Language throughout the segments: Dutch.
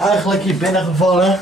eigenlijk hier binnengevallen.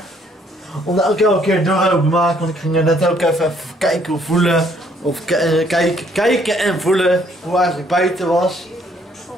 Om elke, elke keer door open maken. Want ik ging er net ook even, kijken of voelen. Of eh, kijken, kijken en voelen hoe eigenlijk buiten was.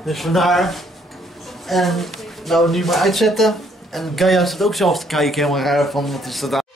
Dus vandaar. En nou nu maar uitzetten. En Gaia staat ook zelf te kijken, helemaal raar van wat is dat aan.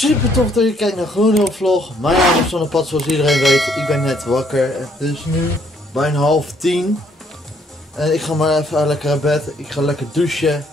Super tof dat je kijkt naar Groenhulp Vlog. Mijn naam is Zonnepad zoals iedereen weet. Ik ben net wakker. Het is nu bijna half tien. En ik ga maar even lekker naar bed. Ik ga lekker douchen.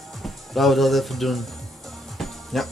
Laten we dat even doen. Ja,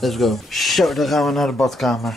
let's go. Zo, dan gaan we naar de badkamer.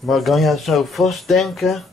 Maar kan jij zo vast denken?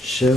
Zo.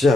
Zo.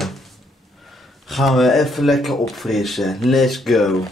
Gaan we even lekker opfrissen. Let's go.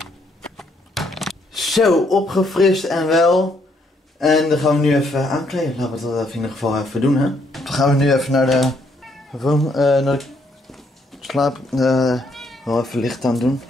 Zo, opgefrist en wel. En dan gaan we nu even aankleden. Laten we dat in ieder geval even doen, hè. Dan gaan we nu even naar de... Eh, naar slaap... eh wel even licht aan doen.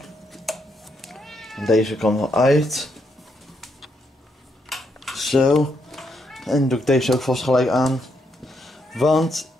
En Deze kan wel uit. Zo. En doe ik deze ook vast gelijk aan. Want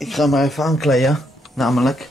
ik ga maar even aankleden. Namelijk.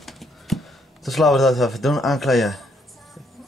Dus laten we dat even doen. Aankleden.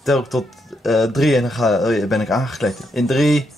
Tel ik tot eh 3 en dan ga, oh ben ik aangekleed. In 3,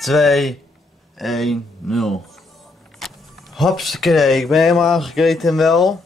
2, 1, 0. Hopsakee, ik ben helemaal aangekleed en wel.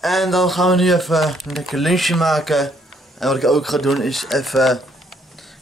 En dan gaan we nu even een lekker lunchje maken. En wat ik ook ga doen is even...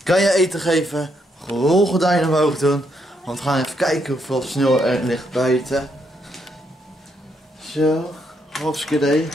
Kan je eten geven? Rolgordijn omhoog doen. Want we gaan even kijken hoeveel sneeuw er ligt buiten. Zo. Hopskidee.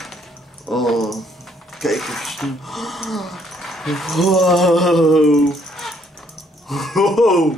Oh. Kijk sneeuw. Wow. Wow.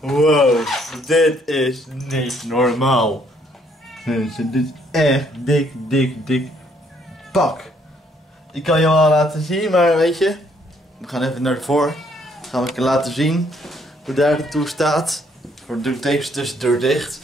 Wow. Dit is niet normaal. Mensen, dit is echt dik, dik, dik pak. Ik kan je wel laten zien, maar weet je, we gaan even naar voor. Gaan we laten zien hoe daar de toe staat. Doe ik deze tussendoor dicht.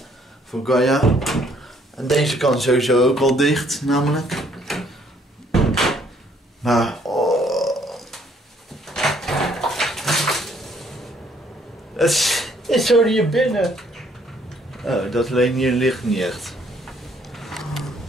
Voor Gaia. En deze kan sowieso ook wel dicht, namelijk. Maar, oh. Het is- zo hier binnen. Oh, dat alleen hier ligt niet echt.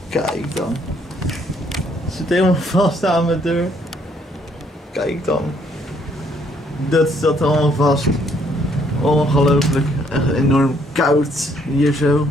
Kijk dan. Het zit helemaal vast aan mijn deur. Kijk dan. Dat staat allemaal vast. Ongelooflijk. Echt enorm koud hier zo.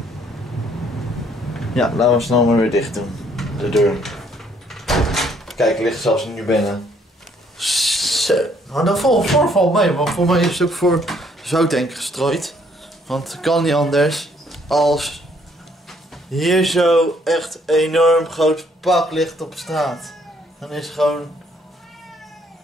Ja, laten we snel maar weer dicht doen. De deur. Kijk, ligt zelfs nu binnen. Zo. Nou, dat voor, voorval mee, want voor mij is het ook voor zouttank gestrooid. Want het kan niet anders als hier zo echt enorm groot pak ligt op straat. Dan is gewoon...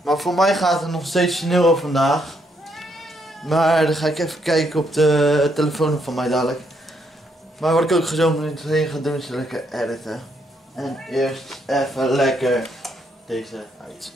Maar voor mij gaat het nog steeds sneeuwen vandaag. Maar dan ga ik even kijken op de telefoon van mij dadelijk. Maar wat ik ook zo meteen ga doen is lekker editen. En eerst even lekker deze uit.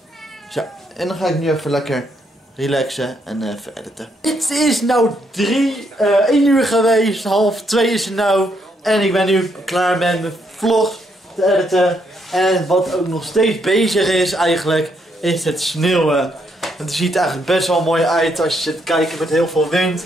Zo, en dan ga ik nu even lekker relaxen en even editen. Het is nou drie, eh 1 uur geweest, half twee is het nou. En ik ben nu klaar met mijn vlog te editen. En wat ook nog steeds bezig is eigenlijk, is het sneeuwen. Het ziet eigenlijk best wel mooi uit als je zit kijken met heel veel wind.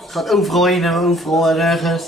Het gaat overal heen en overal en ergens.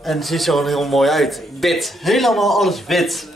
En het ziet er heel mooi uit. Wit. Helemaal alles wit.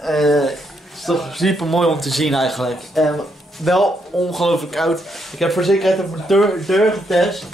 Eh, het is toch super mooi om te zien eigenlijk. En wel ongelooflijk koud. Ik heb voor zekerheid op mijn deur, deur getest.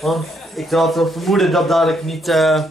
Want ik had wel vermoeden dat dadelijk niet eh,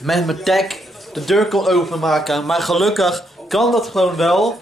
met mijn tag de deur kon openmaken. Maar gelukkig kan dat gewoon wel.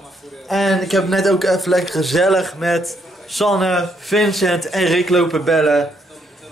En ik heb net ook even lekker gezellig met Sanne, Vincent en Rick lopen bellen.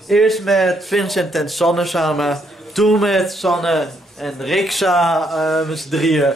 Eerst met Vincent en Sanne samen. Toen met Sanne en Rixa eh met z'n drieën.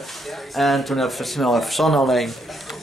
En toen even snel even Sanne alleen.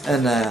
En eh,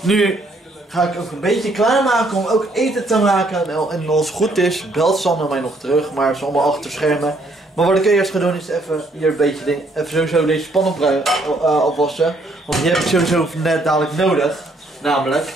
nu ga ik ook een beetje klaarmaken om ook eten te maken. En, en als het goed is, belt Sanne mij nog terug. Maar ze is allemaal achter schermen. Maar wat ik eerst ga doen is even hier een beetje ding, even sowieso deze pan uh, opwassen. Want die heb ik sowieso net dadelijk nodig. Namelijk.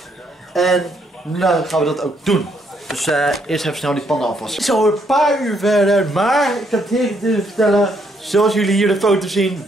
En nu gaan we dat ook doen. Dus eh, eerst even snel die pannen afwassen. Zo een paar uur verder, maar ik heb het hier te vertellen. zoals jullie hier de foto zien,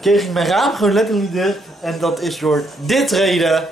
kreeg ik mijn raam gewoon letterlijk dicht. En dat is door dit reden.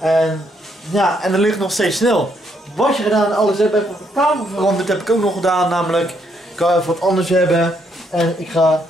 En ja, en er ligt nog steeds snel. Wasje gedaan, alles heb even op de kamer veranderd. heb ik ook nog gedaan, namelijk. Ik kan even wat anders hebben. En ik ga.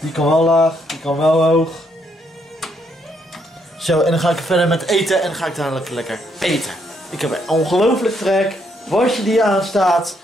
Die kan wel laag, die kan wel hoog. Zo, en dan ga ik verder met eten en dan ga ik dadelijk lekker eten. Ik heb een ongelooflijk trek. Wasje die aanstaat.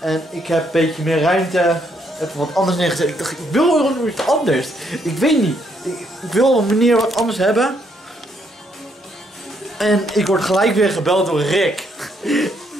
En ik heb een beetje meer ruimte. Even wat anders neergezet. Ik dacht, ik wil iets anders. Ik weet niet. Ik, wil een manier wat anders hebben. En ik word gelijk weer gebeld door Rick.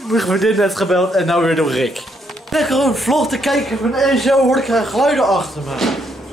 Mijn vriendin net gebeld en nou weer door Rick. Lekker gewoon vlog te kijken van en zo hoor ik geluiden achter me.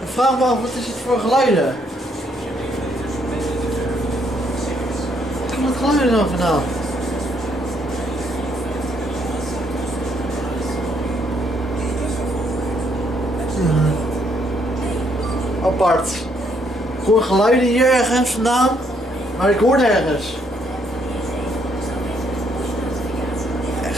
En vraag me af, wat is het voor geluiden? Waar komt het geluiden dan vandaan? Apart. Ik hoor geluiden hier ergens vandaan, maar ik hoor nergens.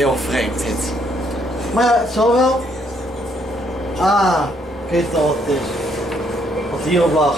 Heel vreemd dit. Maar ja, het zal wel. Ah, ik weet al wat het is. Wat hierop lag.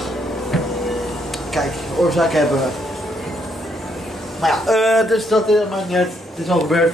Kijk, oorzaak hebben we. Maar ja, eh, dus dat is maar niet uit. Het is al gebeurd.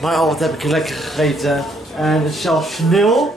Maar al wat heb ik lekker gegeten. En het is zelfs sneeuw.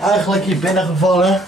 Eigenlijk hier binnengevallen.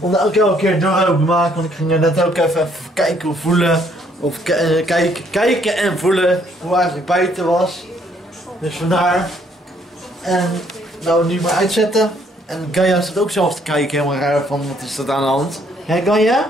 Om er ook elke keer door te maken. Want ik ging net ook even, kijken of voelen. Of eh, kijken, kijken en voelen hoe eigenlijk buiten was. Dus vandaar. En nou nu maar uitzetten. En Gaia staat ook zelf te kijken, helemaal raar van wat is dat aan de hand. Hé Gaia?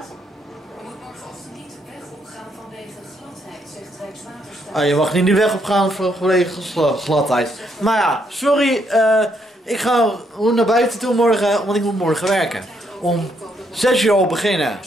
niet de weg opgaan vanwege gladheid, zegt Rijkswaterstaat. Ah, je mag niet de weg opgaan voor vanwege gla- gladheid. Maar ja, sorry. eh, ik ga naar buiten toe morgen, want ik moet morgen werken. Om 6 uur al beginnen.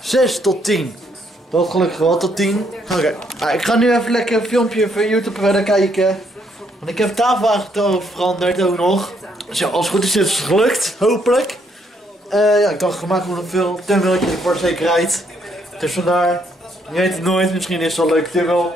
6 tot 10. Dat gelukkig wel tot 10. Oké, ah, ik ga nu even lekker een filmpje voor YouTube verder kijken. Want ik heb tafelwagen veranderd ook nog. Zo, als het goed is, is het gelukt. Hopelijk. Eh, ja, ik dacht, we maken gewoon een tunneltje voor zekerheid. Dus vandaar. Je weet het nooit, misschien is het wel leuk tunnel.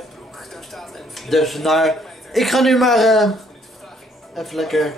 Dus vandaar. Ik ga nu maar eh, even lekker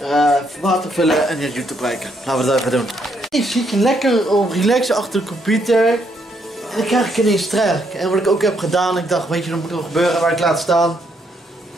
eh, water vullen en YouTube kijken. Laten we dat even doen. Je zit lekker op relaxen achter de computer. En dan krijg ik ineens trek. En wat ik ook heb gedaan, ik dacht, weet je, dat moet nog gebeuren waar ik laat staan.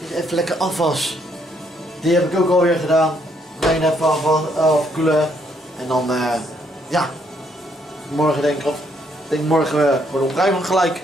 Is even lekker afwas. Die heb ik ook alweer gedaan. Alleen even afkoelen. En dan, eh, ja, morgen denk ik, of ik denk morgen uh, gewoon opruimen gelijk.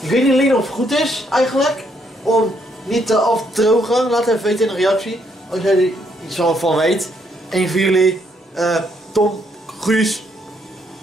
Ik weet niet alleen of het goed is, eigenlijk, om niet te af te drogen. Laat even weten in de reactie, als jij er iets van weet. Eén van jullie, eh, Tom, Guus,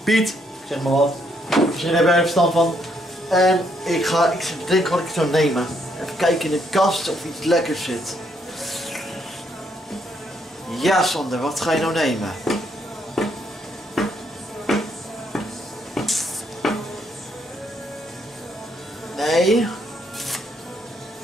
Piet, zeg maar wat. Misschien hebben er verstand van. En ik ga, ik denken wat ik zou nemen. Even kijken in de kast of iets lekkers zit. Ja, Sander, wat ga je nou nemen? Nee.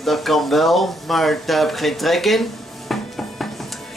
Dat kan wel, maar daar heb ik geen trek in.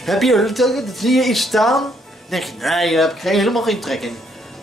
Heb je, zie je iets staan? Denk je, nee, daar heb ik helemaal geen trek in.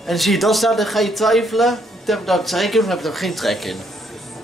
En zie je dat staan, dan ga je twijfelen. Heb ik daar trek in heb ik daar geen trek in?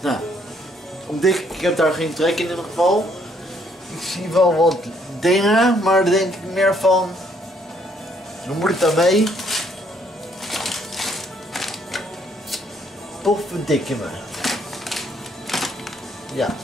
Nou, om dit, ik heb daar geen trek in in ieder geval. Ik zie wel wat dingen, maar dan denk ik meer van... Hoe moet ik daarmee? Pofferdikke me. Ja.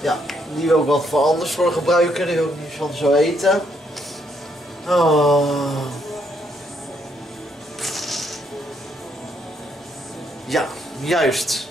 Ja, die ik wat voor anders voor gebruiken. Die ik niet van zo eten. Oh. Ja, juist.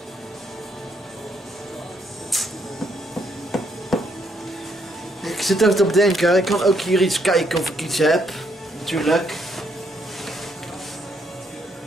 Ik zit even te bedenken. Ik kan ook hier iets kijken of ik iets heb. Natuurlijk.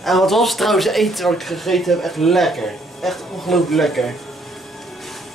En wat was trouwens eten wat ik gegeten heb? Echt lekker. Echt ongelooflijk lekker.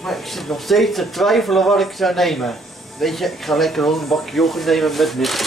Maar ik zit nog steeds te twijfelen wat ik zou nemen. Weet je, ik ga lekker een bakje yoghurt nemen met mist.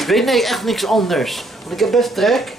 Ik weet nee, echt niks anders. Want ik heb best trek.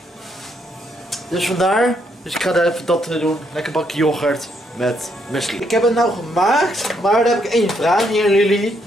Dus vandaar. Dus ik ga daar even dat doen. Lekker bakje yoghurt met muesli. Ik heb het nou gemaakt, maar daar heb ik één vraag hier jullie.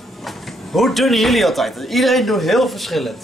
Hoe doen jullie altijd? Iedereen doet heel verschillend.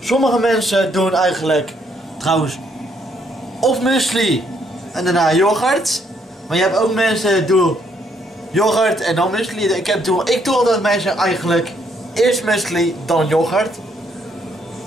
Sommige mensen doen eigenlijk, trouwens, of muesli en daarna yoghurt. Maar je hebt ook mensen die doen yoghurt en dan muesli. Ik, heb toen, ik doe altijd mensen eigenlijk eerst muesli, dan yoghurt.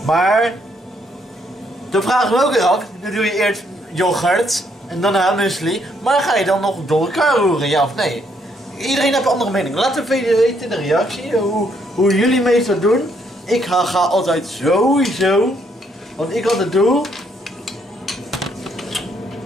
Maar dan vragen we ook weer dan doe je eerst yoghurt en daarna muesli. Maar ga je dan nog door elkaar roeren, ja of nee? Iedereen heeft een andere mening. Laat even weten in de reactie hoe, hoe jullie meestal doen. Ik ga, ga altijd sowieso, want ik altijd doe,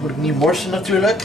moet ik niet morsen natuurlijk.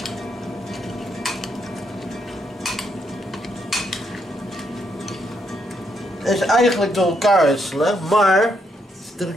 Is eigenlijk door elkaar wisselen, maar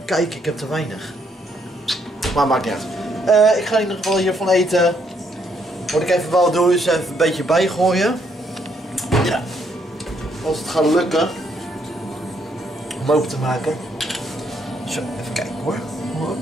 kijk, ik heb te weinig. Maar maakt niet uit. Eh, ik ga in ieder geval hiervan eten. Wat ik even wel doe is even een beetje bijgooien. Ja. Als het gaat lukken. Om open te maken. Zo, even kijken hoor. Hop.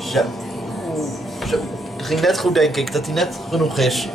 Zo. Zo. Ging net goed denk ik, dat hij net genoeg is.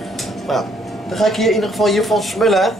Maar ja, dan ga ik hier in ieder geval hiervan smullen.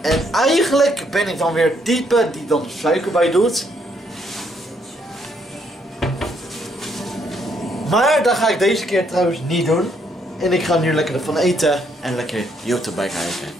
En eigenlijk ben ik dan weer type die dan suiker bij doet. Maar dat ga ik deze keer trouwens niet doen. En ik ga nu lekker ervan eten en lekker YouTube bij kijken.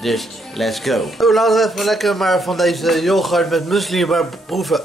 Dus, let's go. Oh, laten we even lekker maar van deze yoghurt met muesli maar proeven.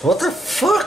What the fuck?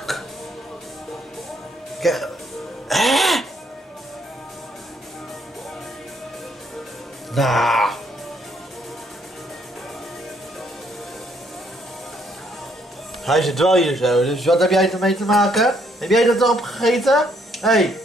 Hij zit wel hier zo, dus wat heb jij ermee te maken? Heb jij dat opgegeten? Hé. Hey.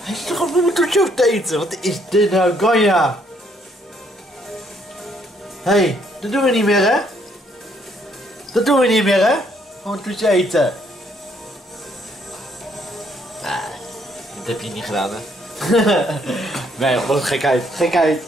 Hij is toch op mijn toetje te eten? Wat is dit nou, Ganja? Hé, hey, dat doen we niet meer, hè? Dat doen we niet meer, hè? Gewoon toetje eten. Ah, dat heb je niet gedaan, hè? nee, wat gekheid. Gekheid.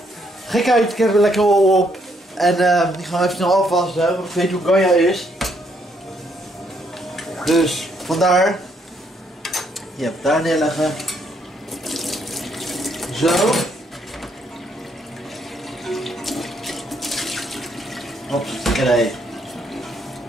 Gekheid, ik heb er lekker op. En uh, gaan we even snel afwassen, want ik weet hoe Ganja is. Dus, vandaar. Je hebt daar neerleggen. Zo. Hops,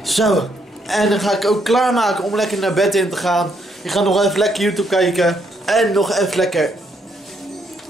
Zo. En dan ga ik ook klaarmaken om lekker naar bed in te gaan. Ik ga nog even lekker YouTube kijken. En nog even lekker.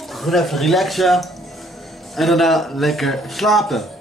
Gewoon even relaxen. En daarna lekker slapen.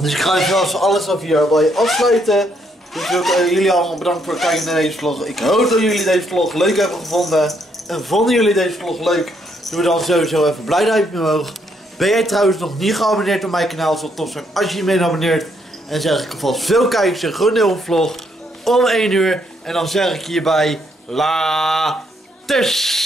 Dus ik ga even alles af hier bij afsluiten. Dus ik wil jullie allemaal bedankt voor het kijken naar deze vlog. Ik hoop dat jullie deze vlog leuk hebben gevonden. En vonden jullie deze vlog leuk? Doe dan sowieso even blij duimpje omhoog. Ben jij trouwens nog niet geabonneerd op mijn kanaal? Zal tof zijn als je je mee abonneert. En zeg ik alvast veel kijkers en vlog om 1 uur. En dan zeg ik hierbij la dus.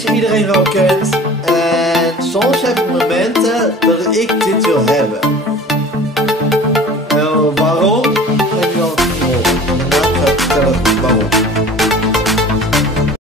Deze iedereen wel kent. En soms heb ik momenten dat ik dit wil hebben.